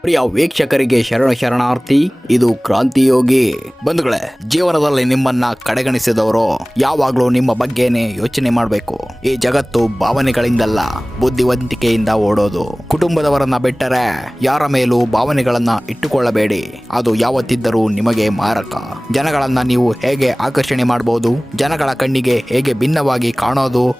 ಪ್ರಿಯ ವೀಕ್ಷಕರಿಗೆ ಶರಣ ಶರಣಾರ್ಥಿ, ಇದು ಕ್ರಾಂತಿಯೋಗಿ ಬಂಧುಗಳೇ, ಜೀವನದಲ್ಲಿ ನಿಮ್ಮನ್ನ ಕಡೆಗಣಿಸಿದವರು ಯಾವಾಗಲೂ ನಿಮ್ಮ ಬಗ್ಗೆನೇ ಯೋಚನೆ ಮಾಡಬೇಕು. ಈ ಜಗತ್ತು ಭಾವನೆಗಳಿಂದಲ್ಲ, ಬುದ್ಧಿವಂತಿಕೆಯಿಂದ ಓಡೋದು. ಕುಟುಂಬದವರನ್ನ ಬಿಟ್ಟರೆ ಯಾರ ಮೇಲೂ ಭಾವನೆಗಳನ್ನ ಇಟ್ಟುಕೊಳ್ಳಬೇಡಿ. ಅದು ಯಾವತ್ತಿದ್ದರೂ ನಿಮಗೆ ಮಾರಕ. ಜನಗಳನ್ನ ನೀವು ಹೇಗೆ ಆಕರ್ಷಣೆ ಮಾಡಬಹುದು ಜನಗಳ ಕಣ್ಣಿಗೆ ಹೇಗೆ ಭಿನ್ನವಾಗಿ ಕಾಣೋದು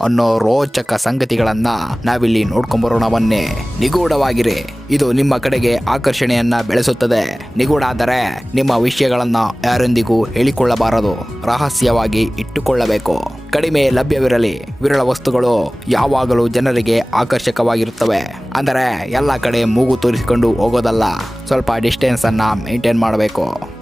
ಅನ್ನೋ ರೋಚಕ ಸಂಗತಿಗಳನ್ನ ನಾವಿಲ್ಲಿ ನೋಡ್ಕೊಂಬರೋಣ ಬನ್ನಿ ನಿಗೂಢವಾಗಿರಿ. ಇದು ನಿಮ್ಮ ಕಡೆಗೆ ಆಕರ್ಷಣೆಯನ್ನ ಬೆಳೆಸುತ್ತದೆ. ನಿಗೂಢಾದರೆ ನಿಮ್ಮ ವಿಷಯಗಳನ್ನ ಯಾರೊಂದಿಗೂ ಹೇಳಿಕೊಳ್ಳಬಾರದು. ರಹಸ್ಯವಾಗಿ ಇಟ್ಟುಕೊಳ್ಳಬೇಕು. ಕಡಿಮೆ ಲಭ್ಯವಿರಲಿ. ವಿರಳ ವಸ್ತುಗಳು ಯಾವಾಗಲೂ ಜನರಿಗೆ ಆಕರ್ಷಕವಾಗಿರುತ್ತವೆ. ಅಂದರೆ ಎಲ್ಲ ಕಡೆ ಮೂಗು ತೋರಿಸಿಕೊಂಡು ಹೋಗೋದಲ್ಲ. ಸ್ವಲ್ಪ ಡಿಸ್ಟೆನ್ಸ್ ಅನ್ನ ಮೇಂಟೈನ್ ಮಾಡಬೇಕು.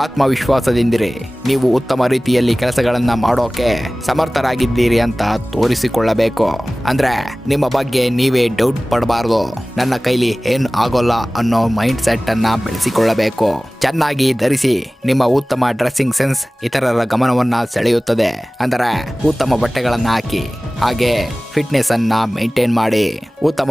ಆತ್ಮವಿಶ್ವಾಸದಿಂದಿರಿ. ನೀವು ಉತ್ತಮ ರೀತಿಯಲ್ಲಿ ಕೆಲಸಗಳನ್ನ ಮಾಡೋಕೆ ಸಮರ್ಥರಾಗಿದ್ದೀರಿ ಅಂತ ತೋರಿಸಿಕೊಳ್ಳಬೇಕು. ಅಂದ್ರೆ ನಿಮ್ಮ ಬಗ್ಗೆ ನೀವೇ ಡೌಟ್ ಪಡಬಾರ್ದು. ನನ್ನ ಕೈಲಿ ಏನು ಆಗೋಲ್ಲ ಅನ್ನೋ ಮೈಂಡ್ ಸೆಟ್ ಅನ್ನ ಬೆಳೆಸಿಕೊಳ್ಳಬೇಕು. ಚೆನ್ನಾಗಿ ಧರಿಸಿ ನಿಮ್ಮ ಉತ್ತಮ ಡ್ರೆಸ್ಸಿಂಗ್ ಸೆನ್ಸ್ ಇತರರ ಗಮನವನ್ನ ಸೆಳೆಯುತ್ತದೆ. ಅಂದರೆ ಉತ್ತಮ ಬಟ್ಟೆಗಳನ್ನ ಹಾಕಿ, ಹಾಗೆ ಫಿಟ್ನೆಸ್ ಅನ್ನ ಮೇಂಟೈನ್ ಮಾಡಿ, ಉತ್ತಮ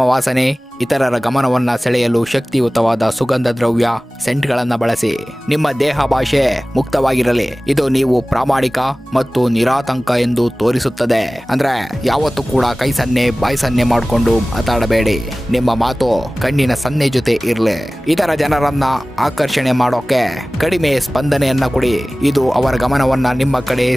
ವಾಸನೆ ಇತರರ ಗಮನವನ್ನ ಸೆಳೆಯಲು ಶಕ್ತಿಯುತವಾದ ಸುಗಂಧ ದ್ರವ್ಯ ಸೆಂಟ್ಗಳನ್ನ ಬಳಸಿ. ನಿಮ್ಮ ದೇಹ ಭಾಷೆ ಮುಕ್ತವಾಗಿರಲಿ. ಇದು ನೀವು ಪ್ರಾಮಾಣಿಕ ಮತ್ತು ನಿರಾತಂಕ ಎಂದು ತೋರಿಸುತ್ತದೆ. ಅಂದ್ರೆ ಯಾವತ್ತೂ ಕೂಡ ಕೈ ಸನ್ನೆ ಬಾಯಿ ಸನ್ನೆ ಮಾಡಿಕೊಂಡು ಮಾತಾಡಬೇಡಿ. ನಿಮ್ಮ ಮಾತು ಕಣ್ಣಿನ ಸನ್ನೆ ಜೊತೆ ಇರಲಿ. ಇತರ ಜನರನ್ನ ಆಕರ್ಷಣೆ ಮಾಡೋಕೆ ಕಡಿಮೆ ಸ್ಪಂದನೆಯನ್ನ ಕೊಡಿ. ಇದು ಅವರ ಗಮನವನ್ನ ನಿಮ್ಮ ಕಡೆ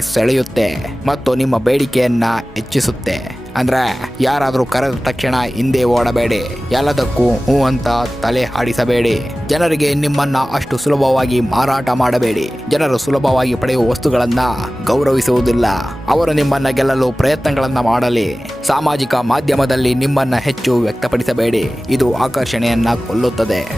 ಸೆಳೆಯುತ್ತೆ ಮತ್ತು ನಿಮ್ಮ ಬೇಡಿಕೆಯನ್ನ ಹೆಚ್ಚಿಸುತ್ತೆ. ಅಂದ್ರೆ ಯಾರಾದರೂ ಕರೆದ ತಕ್ಷಣ ಹಿಂದೆ ಓಡಬೇಡಿ. ಎಲ್ಲದಕ್ಕೂ ಹೂ ಅಂತ ತಲೆ ಆಡಿಸಬೇಡಿ. ಜನರಿಗೆ ನಿಮ್ಮನ್ನ ಅಷ್ಟು ಸುಲಭವಾಗಿ ಮಾರಾಟ ಮಾಡಬೇಡಿ. ಜನರು ಸುಲಭವಾಗಿ ಪಡೆಯುವ ವಸ್ತುಗಳನ್ನ ಗೌರವಿಸುವುದಿಲ್ಲ. ಅವರು ನಿಮ್ಮನ್ನ ಗೆಲ್ಲಲು ಪ್ರಯತ್ನಗಳನ್ನ ಮಾಡಲಿ. ಸಾಮಾಜಿಕ ಮಾಧ್ಯಮದಲ್ಲಿ ನಿಮ್ಮನ್ನ ಹೆಚ್ಚು ವ್ಯಕ್ತಪಡಿಸಬೇಡಿ. ಇದು ಆಕರ್ಷಣೆಯನ್ನ ಕೊಲ್ಲುತ್ತದೆ.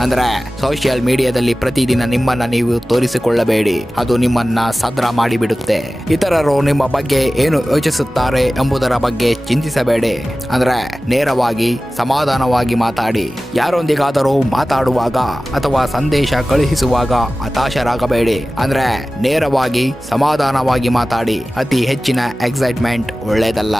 ಅಂದ್ರೆ ಸೋಷಿಯಲ್ ಮೀಡಿಯಾದಲ್ಲಿ ಪ್ರತಿದಿನ ನಿಮ್ಮನ್ನ ನೀವು ತೋರಿಸಿಕೊಳ್ಳಬೇಡಿ. ಅದು ನಿಮ್ಮನ್ನ ಸದ್ರ ಮಾಡಿಬಿಡುತ್ತೆ. ಇತರರು ನಿಮ್ಮ ಬಗ್ಗೆ ಏನು ಯೋಚಿಸುತ್ತಾರೆ ಎಂಬುದರ ಬಗ್ಗೆ ಚಿಂತಿಸಬೇಡಿ. ಅಂದ್ರೆ ನೇರವಾಗಿ, ಸಮಾಧಾನವಾಗಿ ಮಾತಾಡಿ. ಯಾರೊಂದಿಗಾದರೂ ಮಾತಾಡುವಾಗ ಅಥವಾ ಸಂದೇಶ ಕಳುಹಿಸುವಾಗ ಹತಾಶರಾಗಬೇಡಿ. ಅಂದ್ರೆ ನೇರವಾಗಿ, ಸಮಾಧಾನವಾಗಿ ಮಾತಾಡಿ. ಅತಿ ಹೆಚ್ಚಿನ ಎಕ್ಸೈಟ್ಮೆಂಟ್ ಒಳ್ಳೆಯದಲ್ಲ.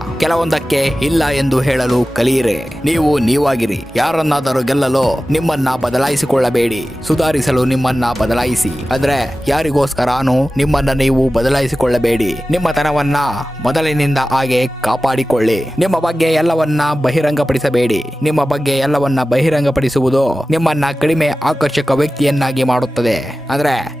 ಕೆಲವೊಂದಕ್ಕೆ ಇಲ್ಲ ಎಂದು ಹೇಳಲು ಕಲಿಯಿರಿ ನೀವು ನೀವಾಗಿರಿ. ಯಾರನ್ನಾದರೂ ಗೆಲ್ಲಲು ನಿಮ್ಮನ್ನ ಬದಲಾಯಿಸಿಕೊಳ್ಳಬೇಡಿ. ಸುಧಾರಿಸಲು ನಿಮ್ಮನ್ನ ಬದಲಾಯಿಸಿ. ಆದ್ರೆ ಯಾರಿಗೋಸ್ಕರಾನು ನಿಮ್ಮನ್ನ ನೀವು ಬದಲಾಯಿಸಿಕೊಳ್ಳಬೇಡಿ. ನಿಮ್ಮ ತನವನ್ನ ಮೊದಲಿನಿಂದ ಹಾಗೆ ಕಾಪಾಡಿಕೊಳ್ಳಿ. ನಿಮ್ಮ ಬಗ್ಗೆ ಎಲ್ಲವನ್ನ ಬಹಿರಂಗಪಡಿಸಬೇಡಿ. ನಿಮ್ಮ ಬಗ್ಗೆ ಎಲ್ಲವನ್ನ ಬಹಿರಂಗಪಡಿಸುವುದು ನಿಮ್ಮನ್ನ ಕಡಿಮೆ ಆಕರ್ಷಕ ವ್ಯಕ್ತಿಯನ್ನಾಗಿ ಮಾಡುತ್ತದೆ. ಅಂದ್ರೆ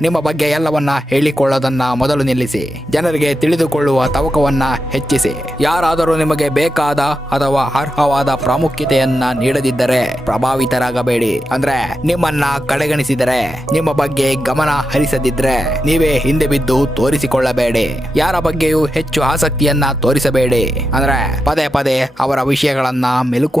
ನಿಮ್ಮ ಬಗ್ಗೆ ಎಲ್ಲವನ್ನ ಹೇಳಿಕೊಳ್ಳೋದನ್ನ ಮೊದಲು ನಿಲ್ಲಿಸಿ. ಜನರಿಗೆ ತಿಳಿದುಕೊಳ್ಳುವ ತವಕವನ್ನ ಹೆಚ್ಚಿಸಿ. ಯಾರಾದರೂ ನಿಮಗೆ ಬೇಕಾದ ಅಥವಾ ಅರ್ಹವಾದ ಪ್ರಾಮುಖ್ಯತೆಯನ್ನ ನೀಡದಿದ್ದರೆ ಪ್ರಭಾವಿತರಾಗಬೇಡಿ. ಅಂದ್ರೆ ನಿಮ್ಮನ್ನ ಕಡೆಗಣಿಸಿದರೆ, ನಿಮ್ಮ ಬಗ್ಗೆ ಗಮನ ಹರಿಸದಿದ್ರೆ ನೀವೇ ಹಿಂದೆ ಬಿದ್ದು ತೋರಿಸಿಕೊಳ್ಳಬೇಡಿ. ಯಾರ ಬಗ್ಗೆಯೂ ಹೆಚ್ಚು ಆಸಕ್ತಿಯನ್ನ ತೋರಿಸಬೇಡಿ. ಅಂದ್ರೆ ಪದೇ ಪದೇ ಅವರ ವಿಷಯಗಳನ್ನ ಮೆಲುಕು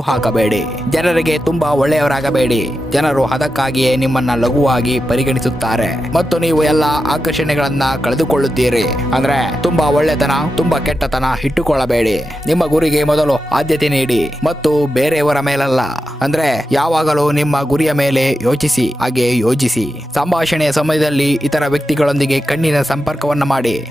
ಹಾಕಬೇಡಿ. ಜನರಿಗೆ ತುಂಬಾ ಒಳ್ಳೆಯವರಾಗಬೇಡಿ. ಜನರು ಅದಕ್ಕಾಗಿಯೇ ನಿಮ್ಮನ್ನ ಲಘುವಾಗಿ ಪರಿಗಣಿಸುತ್ತಾರೆ. ಮತ್ತು ನೀವು ಎಲ್ಲ ಆಕರ್ಷಣೆಗಳನ್ನ ಕಳೆದುಕೊಳ್ಳುತ್ತೀರಿ. ಅಂದ್ರೆ ತುಂಬಾ ಒಳ್ಳೆತನ, ತುಂಬಾ ಕೆಟ್ಟತನ ಇಟ್ಟುಕೊಳ್ಳಬೇಡಿ. ನಿಮ್ಮ ಗುರಿಗೆ ಮೊದಲು ಆದ್ಯತೆ ನೀಡಿ ಮತ್ತು ಬೇರೆಯವರ ಮೇಲಲ್ಲ. ಅಂದ್ರೆ ಯಾವಾಗಲೂ ನಿಮ್ಮ ಗುರಿಯ ಮೇಲೆ ಯೋಚಿಸಿ, ಹಾಗೆ ಯೋಚಿಸಿ ಸಂಭಾಷಣೆಯ ಸಮಯದಲ್ಲಿ ಇತರ ವ್ಯಕ್ತಿಗಳೊಂದಿಗೆ ಕಣ್ಣಿನ ಸಂಪರ್ಕವನ್ನ ಮಾಡಿ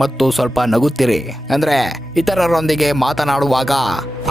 ಮತ್ತು ಸ್ವಲ್ಪ ನಗುತ್ತಿರಿ. ಅಂದ್ರೆ ಇತರರೊಂದಿಗೆ ಮಾತನಾಡುವಾಗ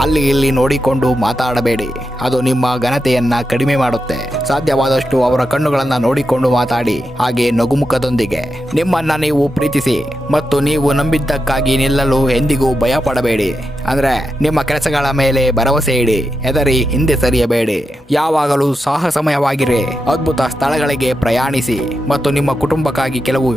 ಅಲ್ಲಿ ಇಲ್ಲಿ ನೋಡಿಕೊಂಡು ಮಾತಾಡಬೇಡಿ. ಅದು ನಿಮ್ಮ ಘನತೆಯನ್ನ ಕಡಿಮೆ ಮಾಡುತ್ತೆ. ಸಾಧ್ಯವಾದಷ್ಟು ಅವರ ಕಣ್ಣುಗಳನ್ನ ನೋಡಿಕೊಂಡು ಮಾತಾಡಿ, ಹಾಗೆ ನಗುಮುಖದೊಂದಿಗೆ. ನಿಮ್ಮನ್ನ ನೀವು ಪ್ರೀತಿಸಿ, ಮತ್ತು ನೀವು ನಂಬಿದ್ದಕ್ಕಾಗಿ ನಿಲ್ಲಲು ಎಂದಿಗೂ ಭಯ ಪಡಬೇಡಿ ಅಂದ್ರೆ, ನಿಮ್ಮ ಕೆಲಸಗಳ ಮೇಲೆ ಭರವಸೆ ಇಡಿ, ಹೆದರಿ, ಹಿಂದೆ ಸರಿಯಬೇಡಿ. ಯಾವಾಗಲೂ ಸಾಹಸಮಯವಾಗಿರಿ, ಅದ್ಭುತ ಸ್ಥಳಗಳಿಗೆ ಪ್ರಯಾಣಿಸಿ, ಮತ್ತು ನಿಮ್ಮ ಕುಟುಂಬಕ್ಕಾಗಿ ಕೆಲವು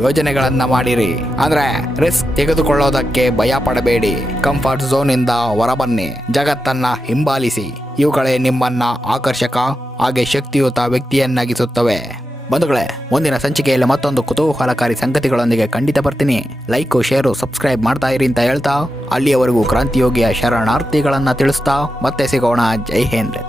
ಯೋಜನೆಗಳನ್ನ ಮಾಡಿರಿ. ಅಂದ್ರೆ, ರಿಸ್ಕ್ ತೆಗೆದುಕೊಳ್ಳೋದಕ್ಕೆ ಭಯ ಪಡಬೇಡಿ ಕಂಫರ್ಟ್ ಝೋನ್ ಇಂದ ಹೊರಬನ್ನಿ. ಜಗತ್ತನ್ನ ಹಿಂಬಾಲಿಸಿ. ಇವುಗಳೇ ನಿಮ್ಮನ್ನ ಆಕರ್ಷಕ ಹಾಗೆ ಶಕ್ತಿಯುತ ವ್ಯಕ್ತಿಯನ್ನಾಗಿಸುತ್ತವೆ. ಬಂಧುಗಳೇ, ಮುಂದಿನ ಸಂಚಿಕೆಯಲ್ಲಿ ಮತ್ತೊಂದು ಕುತೂಹಲಕಾರಿ ಸಂಗತಿಗಳೊಂದಿಗೆ ಖಂಡಿತ ಬರ್ತೀನಿ. ಲೈಕು, ಶೇರು, ಸಬ್ಸ್ಕ್ರೈಬ್ ಮಾಡ್ತಾ ಇರಿ ಅಂತ ಹೇಳ್ತಾ, ಅಲ್ಲಿಯವರೆಗೂ ಕ್ರಾಂತಿಯೋಗಿಯ ಶರಣಾರ್ಥಿಗಳನ್ನು ತಿಳಿಸ್ತಾ, ಮತ್ತೆ ಸಿಗೋಣ. ಜೈ ಹಿಂದ್.